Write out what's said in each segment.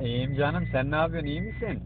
İyiyim canım sen ne yapıyorsun iyi misin?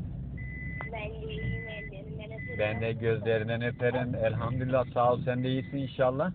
Ben de iyiyim ellerinden öpüyorum. Ben de gözlerinden öperim. Elhamdülillah sağ ol sen de iyisin inşallah.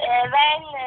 Ee, ben e,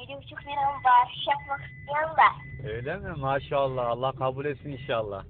yedi buçuk liramı bağış yapmak istiyorum da. Öyle mi? Maşallah Allah kabul etsin inşallah.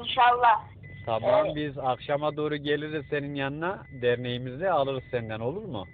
İnşallah. Tamam Evet. biz akşama doğru geliriz senin yanına. Derneğimizde alırız senden olur mu?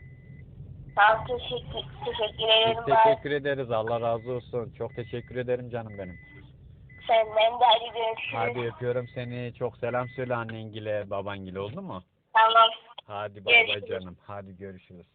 Tamam teşekkür, teşekkür Biz ederim. Bağış. teşekkür ederiz. Allah razı olsun. Çok teşekkür ederim canım benim. Senden de hadi görüşürüz. Hadi öpüyorum seni. Çok selam söyle annengile, babangile oldu mu? Tamam. Hadi bay bay canım. Hadi görüşürüz.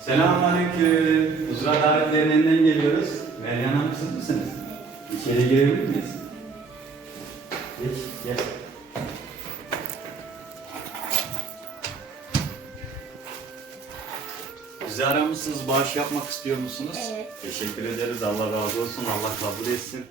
Selamünaleyküm. Huzura davetlerinden geliyoruz. Meryem Hanım siz misiniz? İçeri girebilir miyiz? Gel. Bizi aramışsınız, bağış yapmak istiyor musunuz? Evet. Teşekkür ederiz. Allah razı olsun. Allah kabul etsin.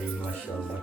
Ey maşallah.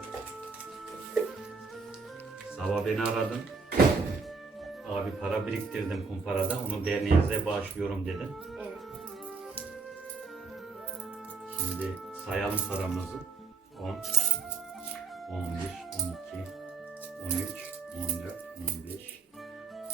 Sabah beni aradın. Abi para biriktirdim kumparada. Onu derneğinize bağışlıyorum dedin. Evet. Şimdi sayalım paramızı. 10, 11, 12, 13, 14, 15,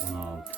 16,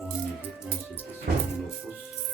17, 18, 19,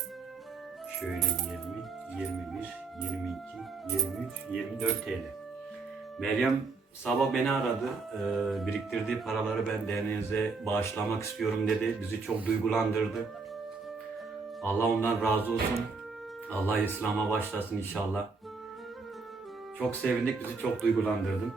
şöyle 20, 21, 22, 23, 24 TL. Meryem sabah beni aradı. Ee, biriktirdiği paraları ben derneğinize bağışlamak istiyorum dedi. Bizi çok duygulandırdı. Allah ondan razı olsun. Allah İslam'a başlasın inşallah. Çok sevindik, bizi çok duygulandırdın.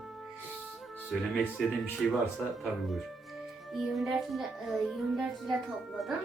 Söylemek istediğin bir şey varsa tabii buyur. 24 lira, e, 24 lira topladım.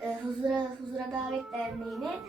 E, Huzura, Huzura Davet Derneği'ne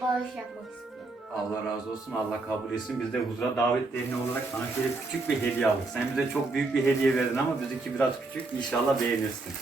bağış yapmak istiyorum. Allah razı olsun, Allah kabul etsin. Biz de huzura davet derneği olarak sana şöyle küçük bir hediye aldık. Sen bize çok büyük bir hediye verdin ama bizimki biraz küçük. İnşallah beğenirsin.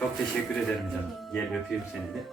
Çok teşekkür ederim canım. Gel öpeyim seni de.